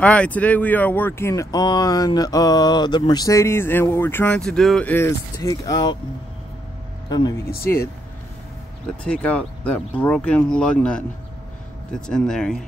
All right, today we are working on uh, the Mercedes and what we're trying to do is take out, I don't know if you can see it, but take out that broken lug nut that's in there.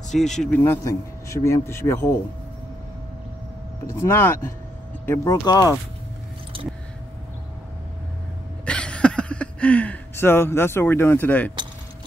See, it should be nothing. It should be empty, it should be a hole. But it's not. It broke off. so that's what we're doing today.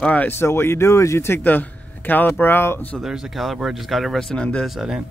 All right, so what you do is you take the caliper out. So there's the caliper. I just got it resting on this. I didn't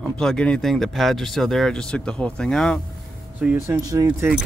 unplug anything. The pads are still there. I just took the whole thing out. So you essentially take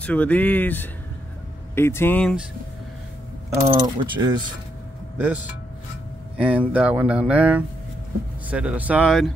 two of these 18s, uh, which is this and that one down there. Set it aside.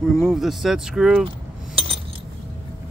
Remove the set screw,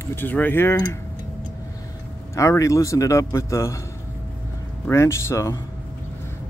which is right here. I already loosened it up with the wrench, so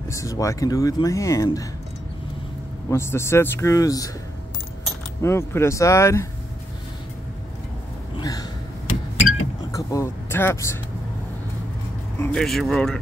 this is what I can do with my hand. Once the set screws move, put aside. A couple taps. There's your rotor.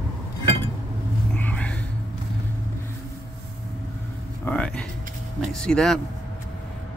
All right, now you see that?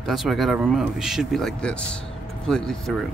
That's what I gotta remove. It should be like this, completely through.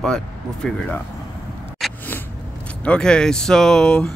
But we'll figure it out. Okay, so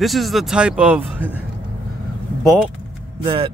this is the type of bolt that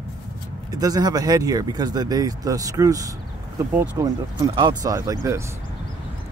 it doesn't have a head here because the they, the screws, the bolts go into from the outside like this.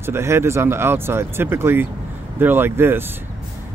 So the head is on the outside. Typically, they're like this,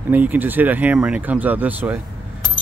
and then you can just hit a hammer and it comes out this way.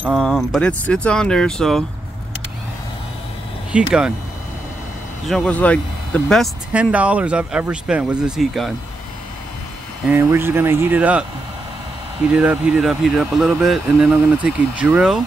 Um, but it's it's on there, so heat gun. This was like the best ten dollars I've ever spent was this heat gun, and we're just gonna heat it up heat it up, heat it up, heat it up a little bit, and then I'm gonna take a drill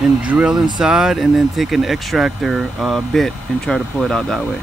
and drill inside and then take an extractor uh, bit and try to pull it out that way.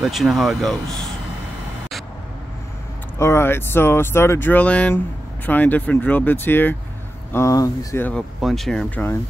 Let you know how it goes. All right, so I started drilling, trying different drill bits here. Uh, you see I have a bunch here I'm trying.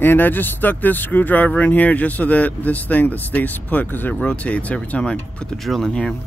And I just stuck this screwdriver in here just so that this thing that stays put because it rotates every time I put the drill in here.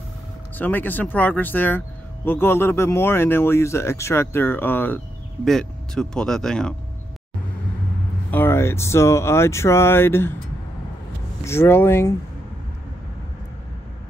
So making some progress there. We'll go a little bit more and then we'll use the extractor uh, bit to pull that thing out. All right, so I tried drilling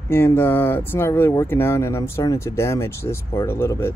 and uh, it's not really working out and I'm starting to damage this part a little bit.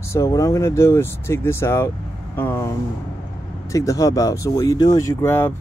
So what I'm gonna do is take this out, um, take the hub out. So what you do is you grab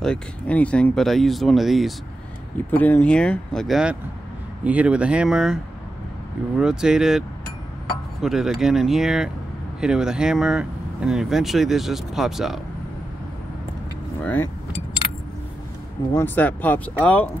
like anything, but I used one of these. You put it in here like that, you hit it with a hammer, you rotate it put it again in here hit it with a hammer and then eventually this just pops out. All right once that pops out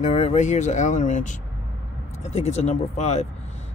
now right, right here's an allen wrench. I think it's a number five.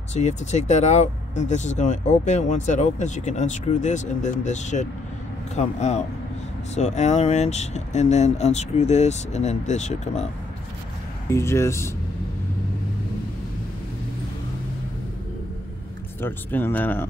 So you have to take that out and this is going open. Once that opens you can unscrew this and then this should come out. So allen wrench and then unscrew this and then this should come out. You just start spinning that out.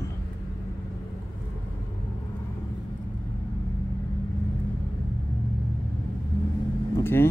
Okay,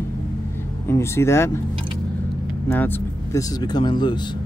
and you see that? Now it's this is becoming loose.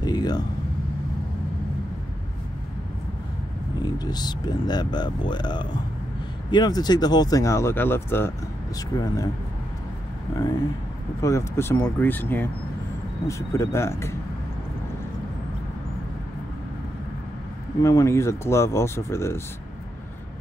There you go. You just spin that bad boy out. You don't have to take the whole thing out. Look, I left the, the screw in there. Alright, we'll probably have to put some more grease in here once we put it back. You might want to use a glove also for this.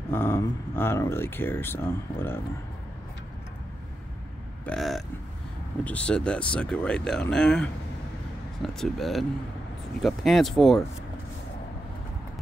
Um, I don't really care, so whatever. Bad. We just set that sucker right down there. It's not too bad. You got pants for.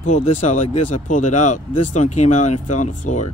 Pulled this out like this. I pulled it out. This one came out and it fell on the floor.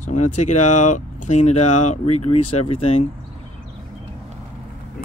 So I'm gonna take it out, clean it out, re-grease everything.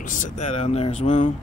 Set that on there as well.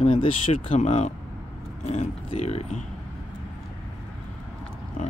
And then this should come out in theory.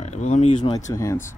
Right, well, let me use my two hands.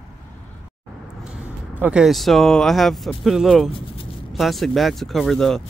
Okay, so I have I put a little plastic bag to cover the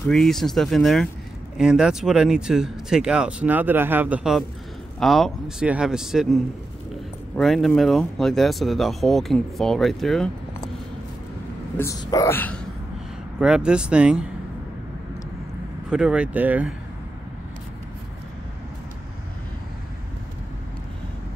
grease and stuff in there. And that's what I need to take out. So now that I have the hub out, you see I have it sitting right in the middle like that so that the hole can fall right through. Let's uh, grab this thing, put it right there.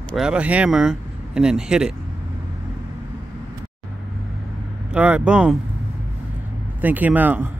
grab a hammer and then hit it All right, boom. Thing came out.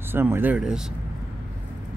Somewhere, there it is.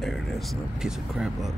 There it is, a piece of crap, look.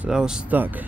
So that was stuck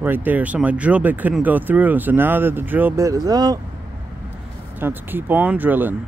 right there. So my drill bit couldn't go through. So now that the drill bit is out, time to keep on drilling.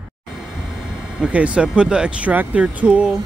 Okay, so I put the extractor tool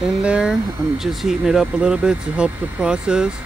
in there. I'm just heating it up a little bit to help the process.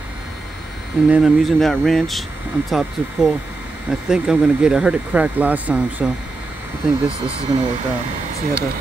And then I'm using that wrench on top to pull. I think I'm gonna get it. I heard it crack last time, so I think this this is gonna work out. See how the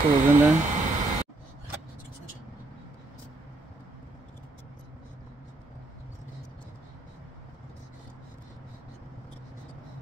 tool is in there?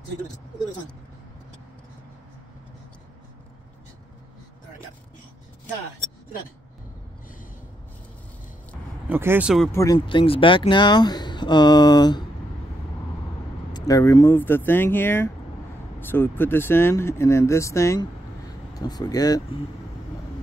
Take a little time. All right, got it. Yeah, done. Okay, so we're putting things back now. Uh, I removed the thing here. So we put this in, and then this thing, don't forget,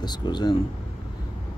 this goes in,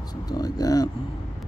something like that.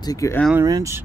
Take your Allen wrench,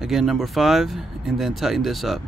again number five, and then tighten this up.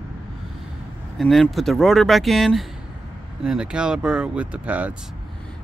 And then put the rotor back in, and then the caliper with the pads.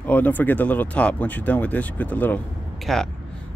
Oh, don't forget the little top. Once you're done with this, you put the little cap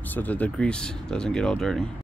so that the grease doesn't get all dirty.